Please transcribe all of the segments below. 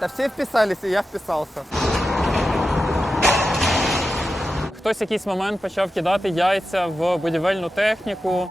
Да все вписались, и я вписался. Хтось в якийсь момент почав кидати яйця в будівельну техніку.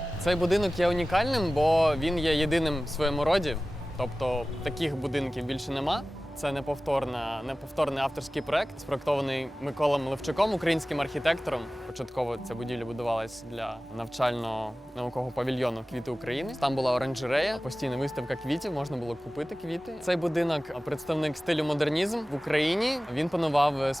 Цей будинок є унікальним, бо він є єдиним в своєму роді. Тобто таких будинків більше нема. Це неповторна, неповторний авторський проект, спроектований Миколом Левчуком, українським архітектором. Початково ця будівля будувалась для навчально-наукового павільйону Квіти України. Там була оранжерея, постійна виставка квітів, можна було купити квіти. Цей будинок представник стилю модернізм в Україні. Він панував з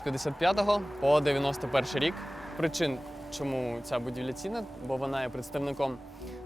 55 по 91 рік. Причин, чому ця будівля цінна, бо вона є представником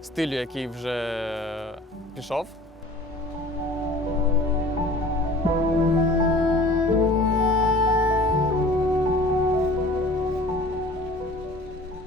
стилю, який вже пішов.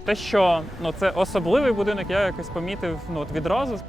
Те, що ну, це особливий будинок, я якось помітив ну, от відразу.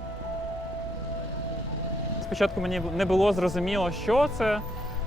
Спочатку мені не було зрозуміло, що це.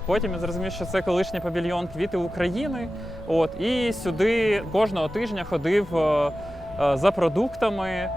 Потім я зрозумів, що це колишній павільйон квіти України. От, і сюди кожного тижня ходив е, е, за продуктами.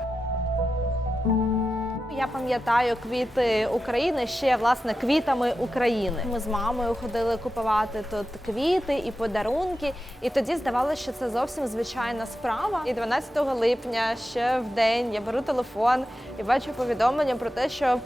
Я пам'ятаю квіти України ще власне квітами України. Ми з мамою ходили купувати тут квіти і подарунки. І тоді здавалося, що це зовсім звичайна справа. І 12 липня ще в день я беру телефон і бачу повідомлення про те, що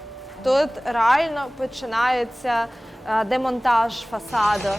тут реально починається е, демонтаж фасаду.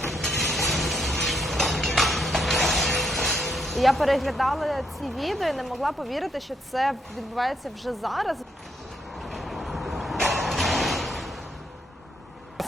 Я переглядала ці відео і не могла повірити, що це відбувається вже зараз.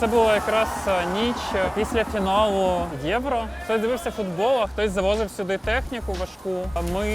Це була якраз е, ніч після фіналу Євро. Хтось дивився футбол, а хтось завозив сюди техніку важку. Ми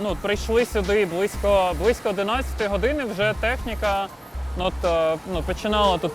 ну, прийшли сюди близько, близько 11 години. Вже техніка ну, от, е, ну, починала тут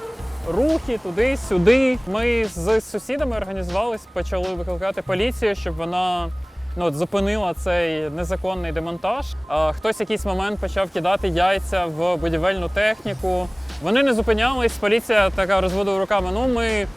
рухи туди-сюди. Ми з сусідами організувалися, почали викликати поліцію, щоб вона. Ну, зупинила цей незаконний демонтаж. А, хтось якийсь момент почав кидати яйця в будівельну техніку. Вони не зупинялись. Поліція така розводила руками. Ну ми,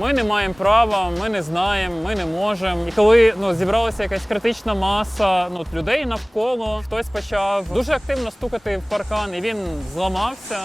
ми не маємо права, ми не знаємо, ми не можемо. І коли ну, зібралася якась критична маса ну, людей навколо, хтось почав дуже активно стукати в паркан, і він зламався.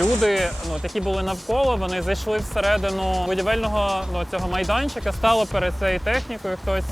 Люди, ну такі були навколо, вони зайшли всередину будівельного ну, цього майданчика, стали перед цією технікою. Хтось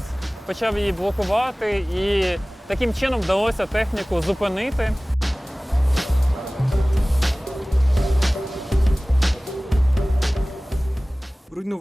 почав її блокувати, і таким чином вдалося техніку зупинити.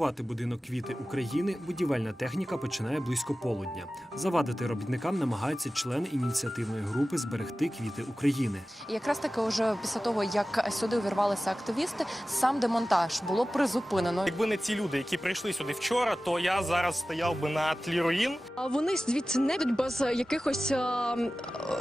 Руйнувати будинок квіти України будівельна техніка починає близько полудня. Завадити робітникам намагаються члени ініціативної групи зберегти квіти України. І якраз таки, вже після того, як сюди увірвалися активісти, сам демонтаж було призупинено. Якби не ці люди, які прийшли сюди вчора, то я зараз стояв би на тлі руїн. А вони звідси не йдуть без якихось е,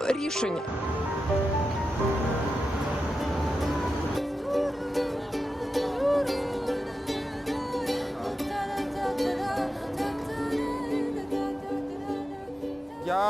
рішень.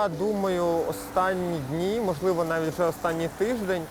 Думаю, останні дні, можливо, навіть вже останній тиждень,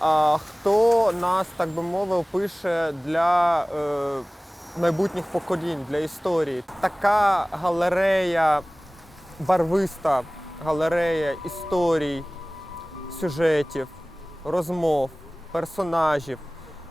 а, хто нас, так би мовив, пише для е, майбутніх поколінь, для історії. Така галерея, барвиста галерея історій, сюжетів, розмов, персонажів,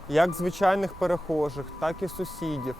як звичайних перехожих, так і сусідів.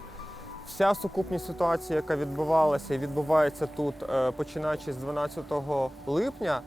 Вся сукупність ситуації, яка відбувалася і відбувається тут, е, починаючи з 12 липня,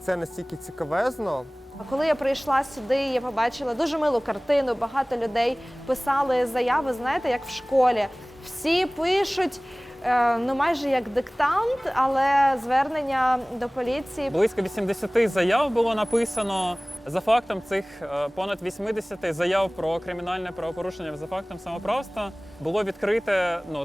це настільки цікавезно. А Коли я прийшла сюди, я побачила дуже милу картину. Багато людей писали заяви, знаєте, як в школі. Всі пишуть е, ну майже як диктант, але звернення до поліції. Близько 80 заяв було написано. За фактом цих е, понад 80 заяв про кримінальне правопорушення за фактом самоправства було відкрите ну,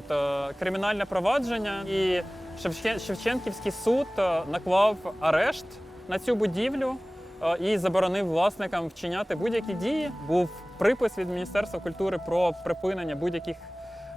то, кримінальне провадження, і Шевчен- Шевченківський суд е, наклав арешт на цю будівлю е, і заборонив власникам вчиняти будь-які дії. Був припис від Міністерства культури про припинення будь-яких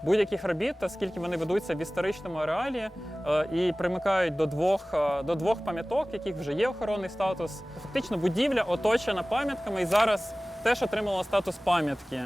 будь-яких робіт, оскільки вони ведуться в історичному ареалі е, і примикають до двох е, до двох пам'яток, яких вже є охоронний статус. Фактично, будівля оточена пам'ятками і зараз теж отримала статус пам'ятки.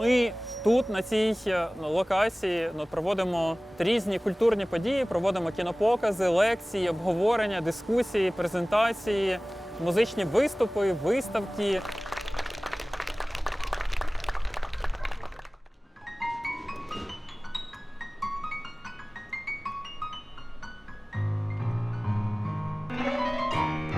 Ми тут, на цій е, локації, ну, проводимо різні культурні події, проводимо кінопокази, лекції, обговорення, дискусії, презентації музичні виступи, виставки.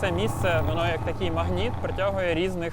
Це місце, воно як такий магніт, притягує різних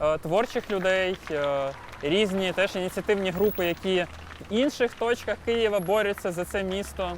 е, творчих людей, е, різні теж ініціативні групи, які в інших точках Києва борються за це місто.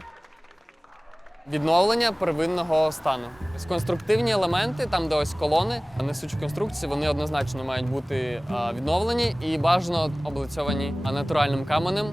Відновлення первинного стану. Конструктивні елементи, там де ось колони, несучі конструкції, вони однозначно мають бути відновлені і бажано облицьовані натуральним каменем.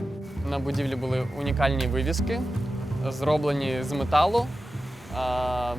На будівлі були унікальні вивіски, зроблені з металу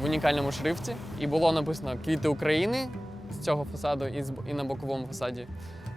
в унікальному шрифті. І було написано Квіти України з цього фасаду і, і на боковому фасаді.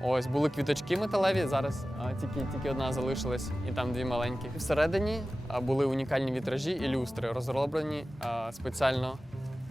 Ось були квіточки металеві, зараз тільки, тільки одна залишилась, і там дві маленькі. Всередині були унікальні вітражі і люстри, розроблені спеціально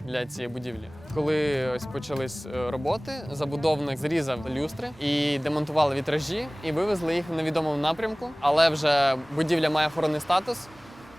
для цієї будівлі. Коли ось почались е, роботи, забудовник зрізав люстри і демонтували вітражі, і вивезли їх в невідомому напрямку. Але вже будівля має охоронний статус.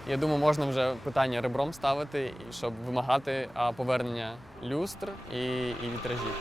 Я думаю, можна вже питання ребром ставити, щоб вимагати повернення люстр і, і вітражів.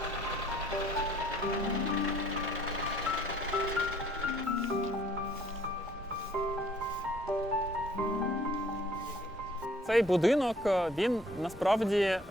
Цей будинок е, він насправді е,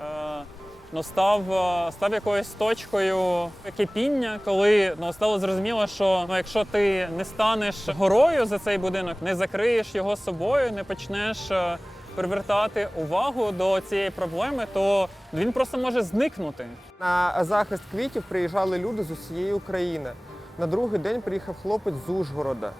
ну, став, е, став якоюсь точкою кипіння, коли ну, стало зрозуміло, що ну, якщо ти не станеш горою за цей будинок, не закриєш його собою, не почнеш е, привертати увагу до цієї проблеми, то він просто може зникнути. На захист квітів приїжджали люди з усієї України. На другий день приїхав хлопець з Ужгорода.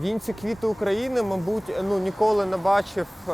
Він ці квіти України, мабуть, ну ніколи не бачив е-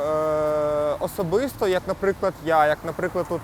особисто, як, наприклад, я, як, наприклад, тут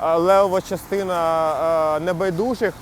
левова частина небайдужих.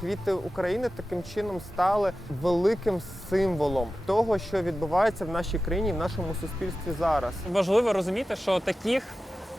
Квіти України таким чином стали великим символом того, що відбувається в нашій країні, в нашому суспільстві зараз. Важливо розуміти, що таких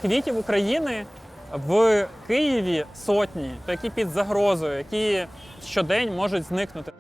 квітів України в Києві сотні, які під загрозою, які щодень можуть зникнути.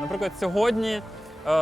Наприклад, сьогодні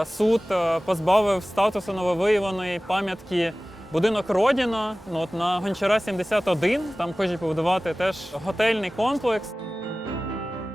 суд е, позбавив статусу нововиявленої пам'ятки будинок Родіна ну, от на Гончара 71. Там хочуть побудувати теж готельний комплекс.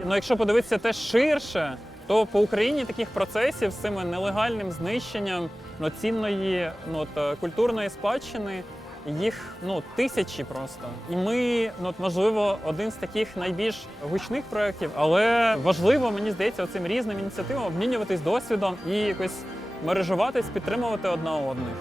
Ну, якщо подивитися теж ширше, то по Україні таких процесів з цим нелегальним знищенням ну, цінної ну, от, е, культурної спадщини їх ну, тисячі просто. І ми, ну, можливо, один з таких найбільш гучних проєктів, але важливо, мені здається, цим різним ініціативам обмінюватись досвідом і якось мережуватись, підтримувати одна одних.